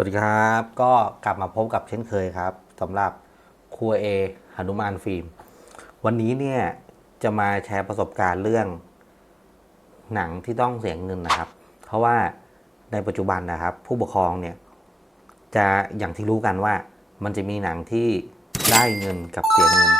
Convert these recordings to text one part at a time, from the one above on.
สวัสดีครับ ก็กลับมาพบกับเช่นเคยครับสำหรับครัวเอหนุมานฟิล์ม วันนี้เนี่ยจะมาแชร์ประสบการณ์เรื่อง หนังที่ต้องเสียเงินนะครับ เพราะว่าในปัจจุบันนะครับ ผู้ปกครองเนี่ยจะอย่างที่รู้กันว่ามันจะมีหนังที่ได้เงินกับเสียเงิน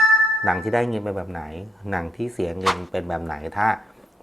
หนังที่ได้เงินเป็นแบบไหน หนังที่เสียเงินเป็นแบบไหนถ้า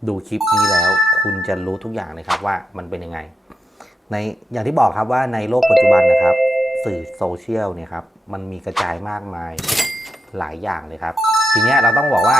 ดูคลิปนี้แล้ว คุณจะรู้ทุกอย่างเลยครับว่ามันเป็นยังไง ในอย่างที่บอกครับว่าในโลกปัจจุบันนะครับ สื่อโซเชียลเนี่ยครับมันมีกระจายมากมายหลายอย่างเลยครับ ทีเนี้ยเราต้องบอกว่า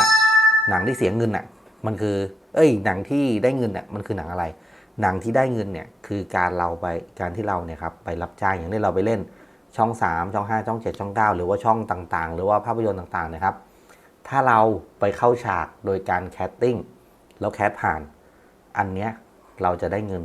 หนังที่เสียเงินอะมันคือ เอ้ย หนังที่ได้เงินอะมันคือหนังอะไร หนังที่ได้เงินเนี่ยคือการเราไปการที่เราเนี่ยครับไปรับจ้างอย่างที่เราไปเล่นช่อง 3 ช่อง 5 ช่อง 7 ช่อง 9 หรือว่าช่องต่างๆ หรือว่าภาพยนตร์ต่างๆนะครับ ถ้าเราไปเข้าฉากโดยการแคสติ้งแล้วแคสผ่าน อันเนี้ยเราจะได้เงิน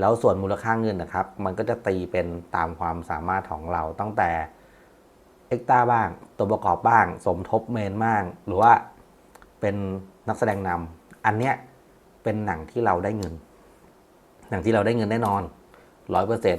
แล้วส่วนมูลค่าเงินนะครับ มันก็จะตีเป็นตามความสามารถของเราตั้งแต่เอ็กต้าบ้าง ตัวประกอบบ้าง สมทบเมนบ้าง หรือว่าเป็นนักแสดงนำอันเนี้ยเป็นหนังที่เราได้เงิน หนังที่เราได้เงินแน่นอนร้อยเปอร์เซ็น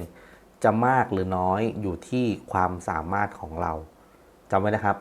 จะมากหรือน้อยอยู่ที่ความสามารถของเราจำไว้นะครับ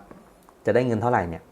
จะได้เงินเท่าไหร่เนี่ย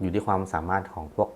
อยู่ที่ความสามารถของพวก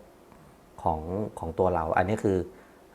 ของของตัวเรา อันนี้คือ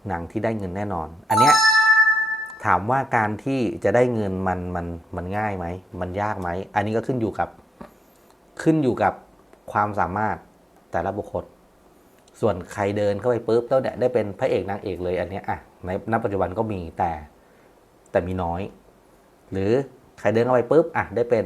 หนังที่ได้เงินแน่นอน อันเนี้ย ถามว่าการที่จะได้เงินมันมันมันง่ายไหม มันยากไหม อันนี้ก็ขึ้นอยู่กับขึ้นอยู่กับความสามารถแต่ละบุคคล ส่วนใครเดินเข้าไปปุ๊บแล้วเนี่ยได้เป็นพระเอกนางเอกเลยอันนี้อะในณปัจจุบันก็มีแต่แต่มีน้อย หรือใครเดินเข้าไปปุ๊บอะได้เป็น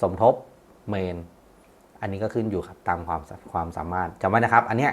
สมทบเมน อันนี้ก็ขึ้นอยู่ครับตามความความสามารถจำไว้นะครับ อันเนี้ย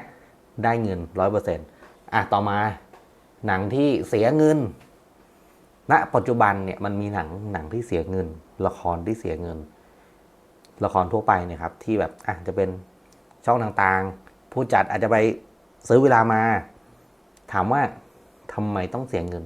ได้เงินร้อยเปอร์เซ็นต์อะต่อมาหนังที่เสียเงิน ณปัจจุบันเนี่ยมันมีหนังหนังที่เสียเงิน ละครที่เสียเงิน ละครทั่วไปเนี่ยครับที่แบบอะจะเป็นช่องต่างๆ ผู้จัดอาจจะไปซื้อเวลามา ถามว่าทำไมต้องเสียเงิน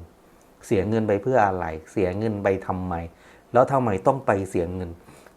เสียเงินไปเพื่ออะไร เสียเงินไปทำไม แล้วทำไมต้องไปเสียเงิน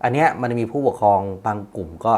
อันเนี้ยมันมีผู้ปกครองบางกลุ่มก็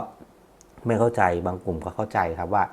ไม่เข้าใจบางกลุ่มก็เข้าใจครับว่า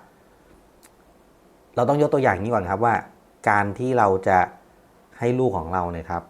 เราต้องยกตัวอย่างนี้ก่อนครับว่า การที่เราจะ ให้ลูกของเราเนี่ยครับ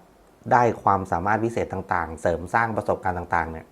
ได้ความสามารถพิเศษต่างๆ เสริมสร้างประสบการณ์ต่างๆ เนี่ย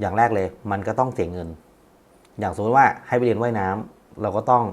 อย่างแรกเลยมันก็ต้องเสียเงิน อย่างสมมติว่าให้ไปเรียนว่ายน้ำเราก็ต้อง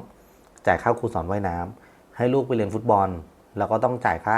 จ่ายค่าครูสอนว่ายน้ำให้ลูกไปเรียนฟุตบอล เราก็ต้องจ่ายค่า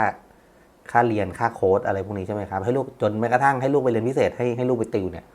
ค่าเรียนค่าโค้ดอะไรพวกนี้ใช่ไหมครับให้ลูกจนแม้กระทั่งให้ลูกไปเรียนพิเศษให้ให้ลูกไปติวเนี่ย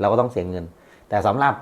เราก็ต้องเสียเงิน แต่สำหรับ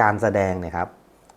การแสดงเนี่ยครับ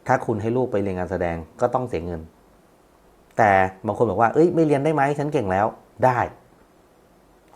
ถ้าคุณให้ลูกไปเรียนการแสดงก็ต้องเสียเงิน แต่บางคนบอกว่า เอ้ยไม่เรียนได้ไหมฉันเก่งแล้วได้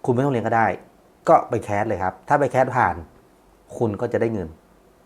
คุณไม่ต้องเรียนก็ได้ ก็ไปแคสเลยครับ ถ้าไปแคสผ่าน คุณก็จะได้เงิน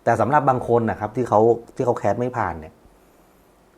แต่สำหรับบางคนนะครับ ที่เขาที่เขาแคสไม่ผ่านเนี่ย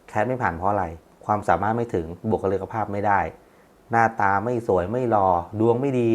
แคสไม่ผ่านเพราะอะไร ความสามารถไม่ถึงบุคลิกภาพไม่ได้ หน้าตาไม่สวยไม่รอดวงไม่ดี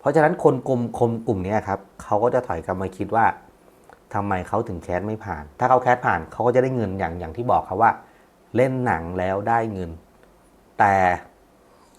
เพราะฉะนั้นคนกลุ่มคมกลุ่มนี้ครับเขาก็จะถอยกลับมาคิดว่าทำไมเขาถึงแคสไม่ผ่าน ถ้าเขาแคสผ่านเขาก็จะได้เงินอย่างอย่างที่บอกครับว่า เล่นหนังแล้วได้เงิน แต่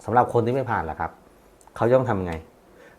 สำหรับคนที่ไม่ผ่านล่ะครับ เขาจะต้องทำไง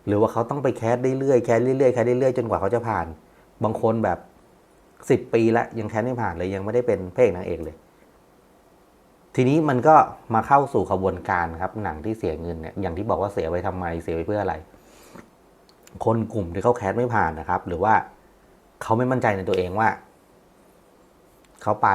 หรือว่าเขาต้องไปแคสเรื่อยๆแคสเรื่อยๆแคสเรื่อยๆจนกว่าเขาจะผ่าน บางคนแบบสิบปีแล้วยังแคสไม่ผ่านเลยยังไม่ได้เป็นพระเอกนางเอกเลย ทีนี้มันก็มาเข้าสู่ขบวนการครับ หนังที่เสียเงินเนี่ยอย่างที่บอกว่าเสียไปทำไมเสียไปเพื่ออะไร คนกลุ่มที่เขาแคสไม่ผ่านนะครับ หรือว่าเขาไม่มั่นใจในตัวเองว่า เขาไป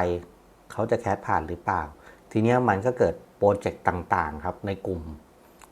เขาจะแคสผ่านหรือเปล่า ทีเนี้ยมันก็เกิดโปรเจกต์ต่างๆครับในกลุ่ม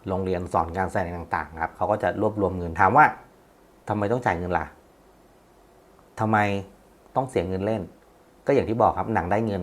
โรงเรียนสอนการแสดงต่างๆครับเขาก็จะรวบรวมเงินถามว่าทำไมต้องจ่ายเงินล่ะทำไมต้องเสียเงินเล่น ก็อย่างที่บอกครับหนังได้เงิน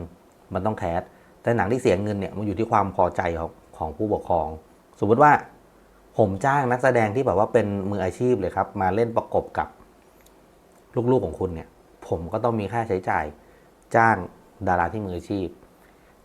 มันต้องแคสแต่หนังที่เสียเงินเนี่ยมันอยู่ที่ความพอใจของของผู้ปกครอง สมมติว่าผมจ้างนักแสดงที่แบบว่าเป็นมืออาชีพเลยครับ มาเล่นประกบกับลูกๆของคุณเนี่ย ผมก็ต้องมีค่าใช้จ่าย จ้าง ดาราที่มืออาชีพ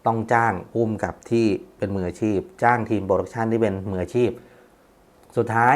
ต้องจ้างพุ่มกับที่เป็นมืออาชีพ จ้างทีมโปรดักชันที่เป็นมืออาชีพ สุดท้าย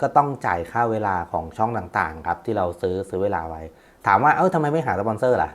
ก็ต้องจ่ายค่าเวลาของช่องต่างๆ ครับ ที่เราซื้อซื้อเวลาไว้ ถามว่าเออทำไมไม่หาสปอนเซอร์ล่ะ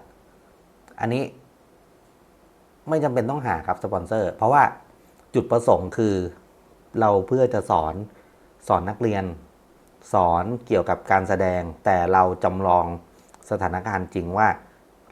อันนี้ ไม่จำเป็นต้องหาครับสปอนเซอร์ เพราะว่าจุดประสงค์คือเราเพื่อจะสอนสอนนักเรียน สอนเกี่ยวกับการแสดง แต่เราจำลองสถานการณ์จริงว่า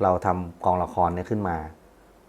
เราทำกองละครเนี่ยขึ้นมา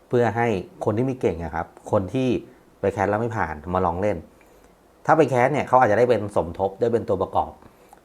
เพื่อให้คนที่ไม่เก่งอะครับ คนที่ไปแคสแล้วไม่ผ่านมาลองเล่น ถ้าไปแคสเนี่ยเขาอาจจะได้เป็นสมทบได้เป็นตัวประกอบ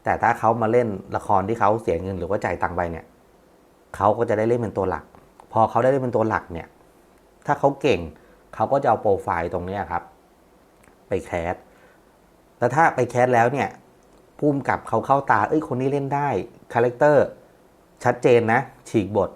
แต่ถ้าเขามาเล่นละครที่เขาเสียเงินหรือว่าจ่ายตังค์ไปเนี่ยเขาก็จะได้เล่นเป็นตัวหลัก พอเขาได้เล่นเป็นตัวหลักเนี่ย ถ้าเขาเก่งเขาก็จะเอาโปรไฟล์ตรงนี้ครับ ไปแคสแล้วถ้าไปแคสแล้วเนี่ยภูมิกับเขาเข้าตา เอ้ยคนนี้เล่นได้ คาแรคเตอร์ชัดเจนนะ ฉีกบท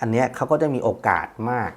อันเนี้ยเขาก็จะมีโอกาสมาก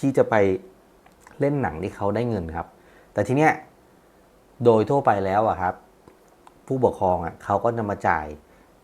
ที่จะไปเล่นหนังที่เขาได้เงินครับ แต่ทีเนี้ยโดยทั่วไปแล้วอะครับ ผู้ปกครองอะเขาก็จะมาจ่าย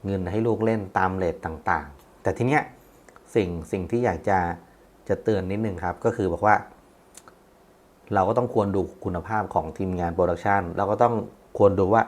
เงินให้ลูกเล่นตามเลทต่างๆ แต่ทีเนี้ยสิ่งสิ่งที่อยากจะจะเตือนนิดนึงครับ ก็คือบอกว่า เราก็ต้องควรดูคุณภาพของทีมงานโปรดักชันเราก็ต้องควรดูว่า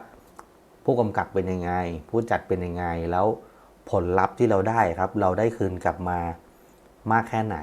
ผู้กำกับเป็นยังไง ผู้จัดเป็นยังไงแล้ว ผลลัพธ์ที่เราได้ครับ เราได้คืนกลับมามากแค่ไหน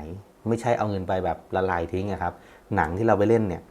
ไม่ใช่เอาเงินไปแบบละลายทิ้งอะครับ หนังที่เราไปเล่นเนี่ย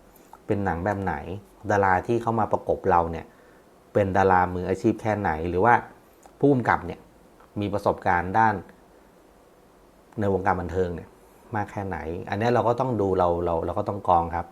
เป็นหนังแบบไหน ดาราที่เข้ามาประกบเราเนี่ยเป็นดารามืออาชีพแค่ไหน หรือว่าผู้กำกับเนี่ยมีประสบการณ์ด้าน ในวงการบันเทิงเนี่ยมากแค่ไหน อันนี้เราก็ต้องดูเราเราเราก็ต้องกรองครับ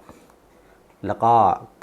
แล้วก็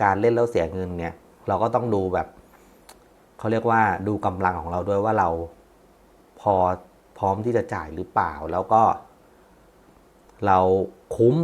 การเล่นแล้วเสียเงินเนี่ยเราก็ต้องดูแบบเขาเรียกว่าดูกำลังของเราด้วยว่าเรา พอพร้อมที่จะจ่ายหรือเปล่า แล้วก็ เราคุ้ม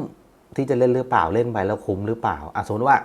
ที่จะเล่นหรือเปล่าเล่นไปแล้วคุ้มหรือเปล่าอะสมมติว่า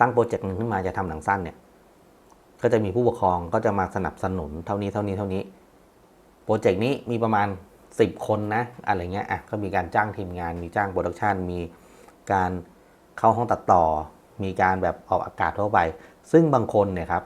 ตั้งโปรเจกต์หนึ่งขึ้นมาจะทำหนังสั้นเนี่ย ก็จะมีผู้ปกครองก็จะมาสนับสนุนเท่านี้เท่านี้เท่านี้โปรเจกต์นี้มีประมาณ 10 คนนะอะไรเงี้ยอะก็มีการจ้างทีมงาน มีจ้างโปรดักชันมีการเข้าห้องตัดต่อ มีการแบบออกอากาศทั่วไป ซึ่งบางคนเนี่ยครับ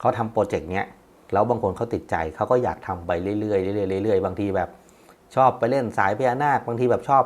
เขาทำโปรเจกต์เนี้ย แล้วบางคนเขาติดใจเขาก็อยากทำไปเรื่อยๆเรื่อยๆเรื่อยๆบางทีแบบ ชอบไปเล่นสายพญานาคบางทีแบบชอบ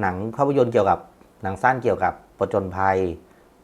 หนังภาพยนตร์เกี่ยวกับหนังสั้นเกี่ยวกับประจนภัย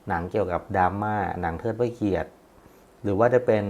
หนังเกี่ยวกับดราม่าหนังเทิดพระเกียรติ หรือว่าจะเป็น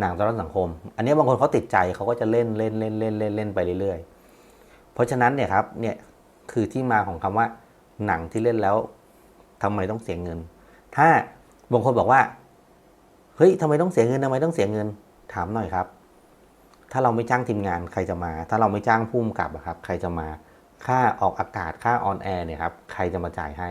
หนังสะท้อนสังคม อันนี้บางคนเขาติดใจเขาก็จะเล่นเล่นเล่นเล่นเล่นเล่นไปเรื่อยๆ เพราะฉะนั้นเนี่ยครับเนี่ยคือที่มาของคำว่าหนังที่เล่นแล้วทำไมต้องเสียเงิน ถ้าบางคนบอกว่า เฮ้ยทำไมต้องเสียเงินทำไมต้องเสียเงิน ถามหน่อยครับ ถ้าเราไม่จ้างทีมงานใครจะมา ถ้าเราไม่จ้างผู้กำกับอะครับ ใครจะมา ค่าออกอากาศค่าออนแอร์เนี่ยครับ ใครจะมาจ่ายให้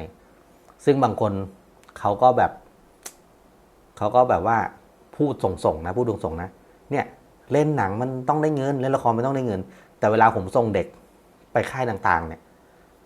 ซึ่งบางคนเขาก็แบบ เขาก็แบบว่าพูดส่งๆนะพูดส่งๆนะ เนี่ยเล่นหนังมันต้องได้เงินเล่นละครไม่ต้องได้เงิน แต่เวลาผมส่งเด็กไปค่ายต่างๆ เนี่ย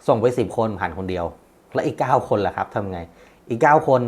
ส่งไปสิบคนผ่านคนเดียว แล้วอีกเก้าคนล่ะครับทำไง อีกเก้าคน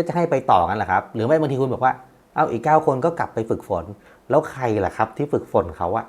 ก็จะให้ไปต่อกันแหละครับ หรือไม่บางทีคุณบอกว่า เอาอีกเก้าคนก็กลับไปฝึกฝน แล้วใครล่ะครับ ที่ฝึกฝนเขาอะ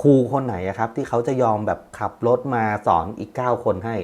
ครูคนไหนครับ ที่เขาจะยอมแบบขับรถมาสอนอีกเก้าคนให้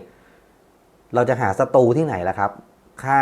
เราจะหาสตูที่ไหนล่ะครับ ค่า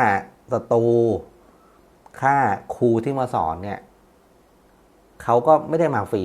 สตูค่าครูที่มาสอนเนี่ยเขาก็ไม่ได้มาฟรี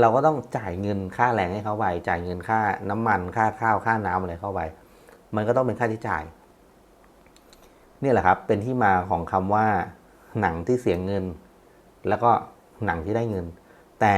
เราก็ต้องจ่ายเงินค่าแรงให้เขาไปจ่ายเงินค่าน้ำมันค่าข้าวค่าน้ำอะไรเข้าไป มันก็ต้องเป็นค่าใช้จ่าย นี่แหละครับเป็นที่มาของคำว่า หนังที่เสียเงิน แล้วก็หนังที่ได้เงิน แต่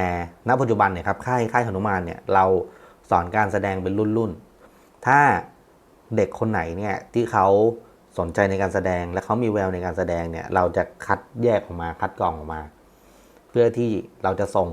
ณปัจจุบันเนี่ยครับค่ายค่ายหนุมานเนี่ยเราสอนการแสดงเป็นรุ่นรุ่นถ้าเด็กคนไหนเนี่ยที่เขาสนใจในการแสดง และเขามีแววในการแสดงเนี่ยเราจะคัดแยกออกมาคัดกรองออกมา เพื่อที่เราจะส่ง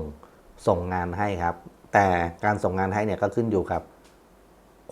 ส่งงานให้ครับ แต่การส่งงานให้เนี่ยก็ขึ้นอยู่กับ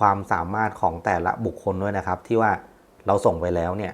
ความสามารถของแต่ละบุคคลด้วยนะครับ ที่ว่าเราส่งไปแล้วเนี่ย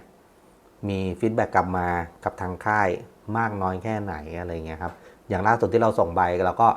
มีฟีดแบ็กกลับมากับทางค่ายมากน้อยแค่ไหนอะไรเงี้ยครับอย่างล่าสุดที่เราส่งไปเราก็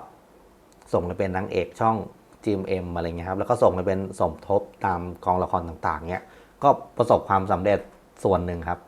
ส่งไปเป็นนางเอกช่อง GMM อะไรเงี้ยครับแล้วก็ส่งไปเป็นสมทบตามกองละครต่างๆเนี้ยก็ประสบความสำเร็จส่วนหนึ่งครับ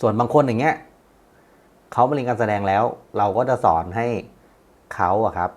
ส่วนบางคนอย่างเงี้ยเขามาเรียนการแสดงแล้ว เราก็จะสอนให้เขาอะครับ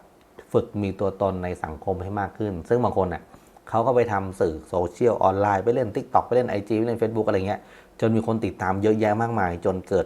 ฝึกมีตัวตนในสังคมให้มากขึ้น ซึ่งบางคนอะเขาก็ไปทำสื่อโซเชียลออนไลน์ไปเล่น Tik t o อกไปเล่น IG ไปเล่น Facebook อะไรเงี้ย จนมีคนติดตามเยอะแยะมากมาย จนเกิด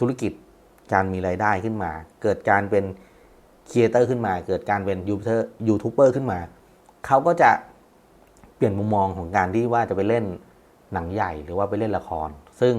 ธุรกิจการมีรายได้ขึ้นมา เกิดการเป็นครีเอเตอร์ขึ้นมา เกิดการเป็นยูทูบเบอร์ยูทูบเบอร์ขึ้นมา เขาก็จะเปลี่ยนมุมมองของการที่ว่าจะไปเล่นหนังใหญ่หรือว่าไปเล่นละคร ซึ่ง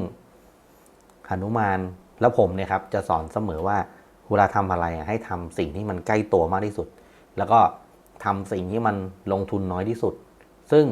หนุมานแล้วผมเนี่ยครับจะสอนเสมอว่าเวลาทำอะไรให้ทำสิ่งที่มันใกล้ตัวมากที่สุด แล้วก็ทำสิ่งที่มันลงทุนน้อยที่สุด ซึ่ง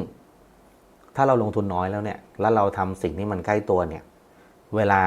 ถ้าเราลงทุนน้อยแล้วเนี่ย แล้วเราทำสิ่งที่มันใกล้ตัวเนี่ย เวลา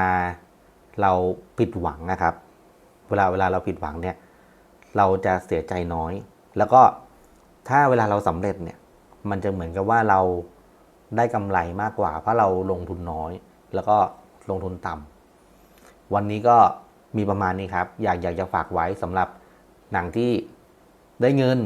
เราผิดหวังนะครับ เวลาเวลาเราผิดหวังเนี่ย เราจะเสียใจน้อย แล้วก็ถ้าเวลาเราสำเร็จเนี่ย มันจะเหมือนกับว่าเราได้กำไรมากกว่า เพราะเราลงทุนน้อย แล้วก็ลงทุนต่ำวันนี้ก็มีประมาณนี้ครับ อยากอยากจะฝากไว้สำหรับหนังที่ได้เงิน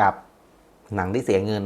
กับหนังที่เสียเงิน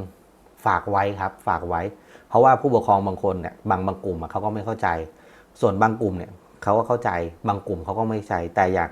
ฝากไว้ครับ ฝากไว้ เพราะว่าผู้ปกครองบางคนเนี่ยบางบางกลุ่มเขาก็ไม่เข้าใจ ส่วนบางกลุ่มเนี่ยเขาก็เข้าใจบางกลุ่มเขาก็ไม่ใช่แต่อยาก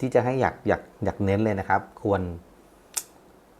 ที่จะให้อยากอยากอยากเน้นเลยนะครับ ควร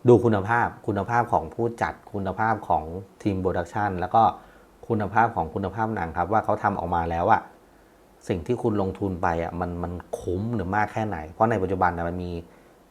ดูคุณภาพคุณภาพของผู้จัดคุณภาพของทีมโปรดักชันแล้วก็คุณภาพของคุณภาพหนังครับ ว่าเขาทำออกมาแล้วอะสิ่งที่คุณลงทุนไปอะมันมันคุ้มหรือมากแค่ไหน เพราะในปัจจุบันนะมันมี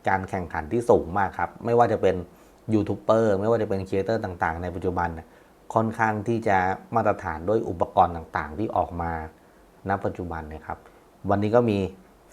การแข่งขันที่สูงมากครับ ไม่ว่าจะเป็น ยูทูบเบอร์ไม่ว่าจะเป็นครีเอเตอร์ต่างๆ ในปัจจุบันน่ะค่อนข้างที่จะมาตรฐานด้วยอุปกรณ์ต่างๆ ที่ออกมาณปัจจุบันนะครับ วันนี้ก็มี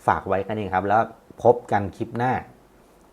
ฝากไว้แค่นี้ครับ แล้วพบกันคลิปหน้า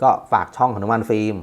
ก็ฝากช่องหนุมานฟิล์ม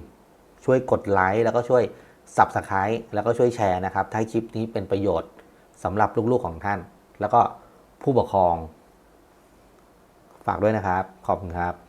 ช่วยกดไลค์แล้วก็ช่วย Subscribe แล้วก็ช่วยแชร์นะครับ ถ้าคลิปนี้เป็นประโยชน์สำหรับลูกๆของท่าน แล้วก็ผู้ปกครอง ฝากด้วยนะครับ ขอบคุณครับ